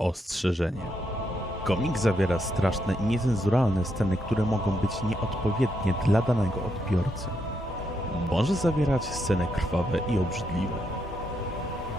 Ostrzeżenie. Komik zawiera straszne i niecenzuralne sceny, które mogą być nieodpowiednie dla danego odbiorcy. Może zawierać sceny krwawe i obrzydliwe.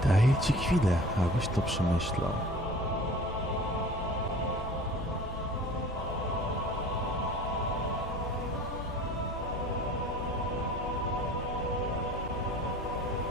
Daję ci chwilę, abyś to przemyślał.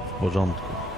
W porządku.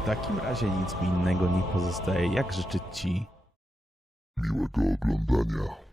W takim razie nic mi innego nie pozostaje, jak życzyć ci Miłego oglądania.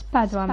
Spadłam.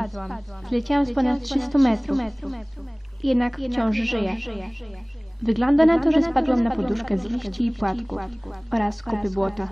Zleciałam z ponad 300 metrów. Jednak wciąż żyję. Wygląda na to, że spadłam na poduszkę z liści i płatków oraz kupy błota.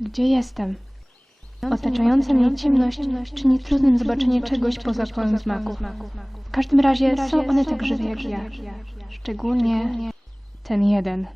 Gdzie jestem? Otaczająca mnie ciemność czyni trudnym zobaczenie czegoś poza polem smaków. W każdym razie są one tak żywe jak ja. Szczególnie ten jeden.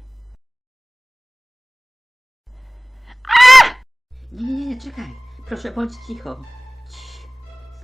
Nie, nie, nie, czekaj. Proszę, bądź cicho.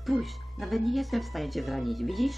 Spójrz, nawet nie jestem w stanie cię zranić, widzisz?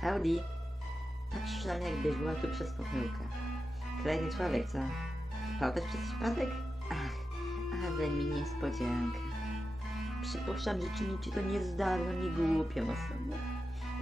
Howdy. Patrz na mnie, jakbyś była tu przez pomyłkę. Kolejny człowiek, co? Wpadł też przez przypadek? Ach, ale mi niespodzianka. Przypuszczam, że czyni ci to niezdarną, nie głupią osobą.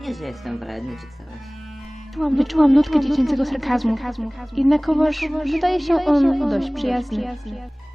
Nie, że jestem wredny czy coś. Wyczułam nutkę dziecięcego sarkazmu. Jednakowoż wydaje się on dość przyjazny.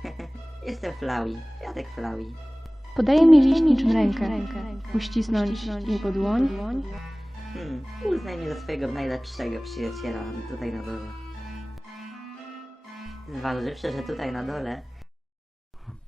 Jestem Flowey, Kwiatek Flowey. Podaje mi liść niczym rękę. Uścisnąć jego dłoń. Hmm, uznaj mnie za swojego najlepszego przyjaciela tutaj na dole. Zważywszy, że tutaj na dole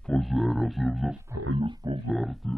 To zaraz już zostajesz pożarty.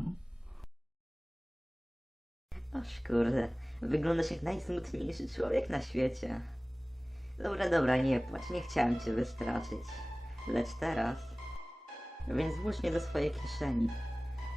Oż kurde, wyglądasz jak najsmutniejszy człowiek na świecie. Dobra, dobra, nie płacz, nie chciałem cię wystraszyć. Lecz teraz... Więc włóż mnie do swojej kieszeni.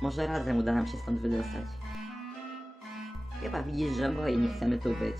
Może razem uda nam się stąd wydostać. Chyba widzisz, że oboje nie chcemy tu być.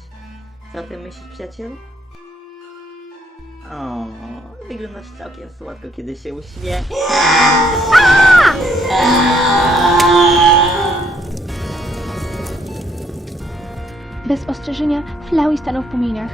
Co ty myślisz, przyjacielu? O, wyglądasz całkiem słodko, kiedy się uśmiech. Bez ostrzeżenia Flowey stanął w płomieniach.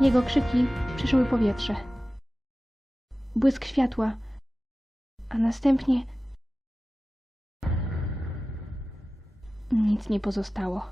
Jego krzyki przeszyły powietrze. Błysk światła, a następnie nic nie pozostało.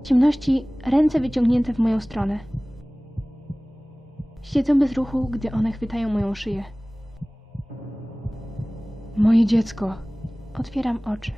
W ciemności ręce wyciągnięte w moją stronę. Siedzą bez ruchu, gdy one chwytają moją szyję. Moje dziecko. Otwieram oczy.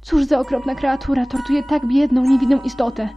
Cóż za okropna kreatura tortuje tak biedną, niewinną istotę.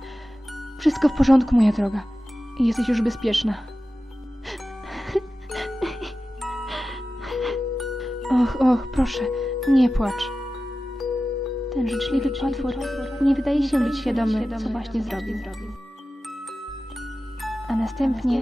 Wszystko w porządku, moja droga. Jesteś już bezpieczna. Och, och, proszę, nie płacz. Ten życzliwy potwór nie wydaje się być świadomy, co właśnie zrobił. A następnie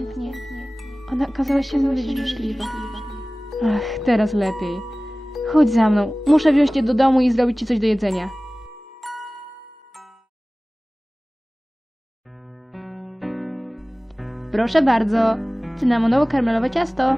ona okazała się być życzliwa. Ach, teraz lepiej. Chodź za mną. Muszę wziąć cię do domu i zrobić ci coś do jedzenia. Proszę bardzo. Cynamonowo-karmelowe ciasto.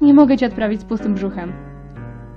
Nie mogę cię odprawić z pustym brzuchem.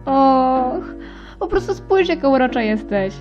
Och, po prostu spójrz, jak urocza jesteś.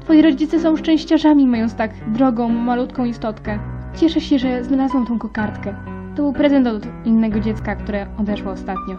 Twoi rodzice są szczęściarzami, mając tak drogą, malutką istotkę. Cieszę się, że znalazłam tą kokardkę. To był prezent od innego dziecka, które odeszło ostatnio.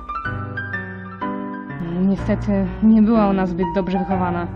Niestety, nie była ona zbyt dobrze wychowana.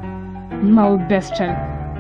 Mały bezczel.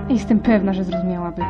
Jestem pewna, że zrozumiałaby.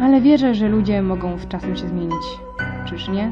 Ale wierzę, że ludzie mogą z czasem się zmienić. Czyż nie?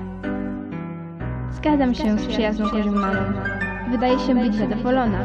Zgadzam się z przyjazną kozią mamą. Wydaje się być zadowolona.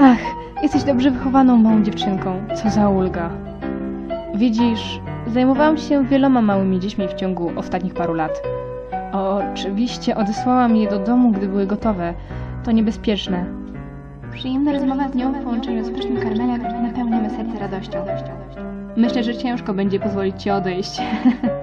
Ach, jesteś dobrze wychowaną małą dziewczynką. Co za ulga. Widzisz, zajmowałam się wieloma małymi dziećmi w ciągu ostatnich paru lat. Oczywiście odesłałam je do domu, gdy były gotowe. To niebezpieczne. Przyjemna rozmowa z nią w połączeniu z pysznym karmelem napełnia me serce radością. Myślę, że ciężko będzie pozwolić ci odejść.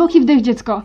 Głęboki wdech, dziecko.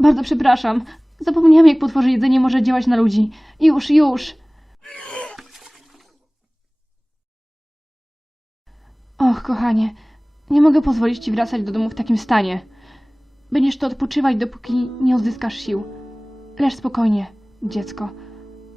Bardzo przepraszam. Zapomniałam, jak potworzy jedzenie może działać na ludzi. Już, już. Och, kochanie, nie mogę pozwolić ci wracać do domu w takim stanie. Będziesz tu odpoczywać, dopóki nie odzyskasz sił. Leż spokojnie, dziecko.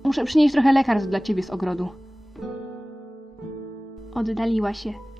Muszę przynieść trochę lekarstw dla ciebie z ogrodu. Oddaliła się.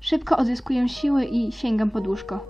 Szybko odzyskuję siły i sięgam pod łóżko.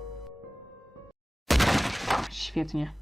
Świetnie.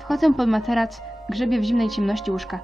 Wchodzę pod materac, grzebię w zimnej ciemności łóżka.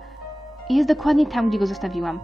Jest dokładnie tam, gdzie go zostawiłam.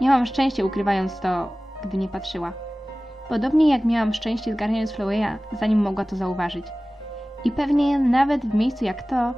Miałam szczęście ukrywając to, gdy nie patrzyła. Podobnie jak miałam szczęście zgarniając Flowey'a, zanim mogła to zauważyć. I pewnie nawet w miejscu jak to,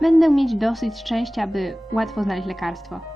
będę mieć dosyć szczęścia, aby łatwo znaleźć lekarstwo.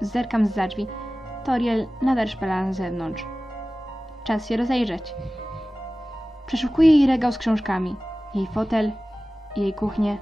Zerkam z drzwi. Toriel nadal szpela na zewnątrz. Czas się rozejrzeć. Przeszukuję jej regał z książkami, jej fotel, jej kuchnię.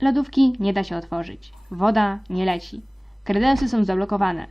Lodówki nie da się otworzyć. Woda nie leci. Kredensy są zablokowane.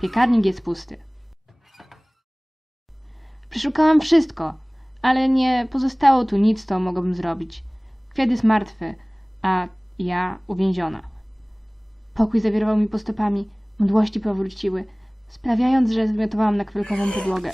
Piekarnik jest pusty. Przeszukałam wszystko, ale nie pozostało tu nic, co mogłabym zrobić. Kwiat jest martwy, a ja uwięziona. Pokój zawirował mi pod stopami, mdłości powróciły, sprawiając, że zmiotowałam na kwelkową podłogę.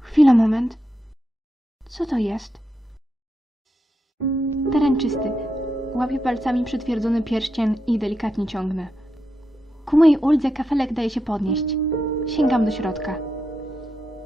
Chwila, moment. Co to jest? Teren czysty. Łapię palcami przytwierdzony pierścień i delikatnie ciągnę. Ku mojej uldze kafelek daje się podnieść. Sięgam do środka.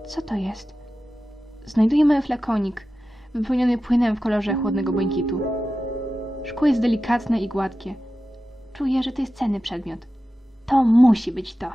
Co to jest? Znajduję mały flakonik, wypełniony płynem w kolorze chłodnego błękitu. Szkło jest delikatne i gładkie. Czuję, że to jest cenny przedmiot. To musi być to.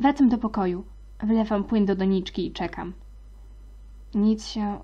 Wracam do pokoju. Wlewam płyn do doniczki i czekam. Nic się.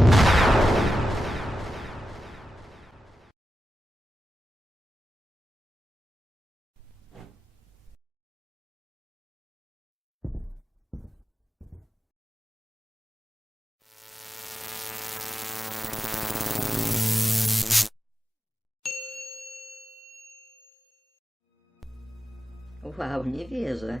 Wow, nie wierzę.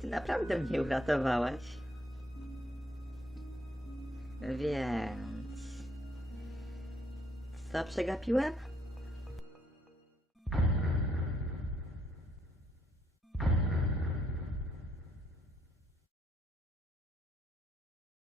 Ty naprawdę mnie uratowałaś. Więc... Co przegapiłem?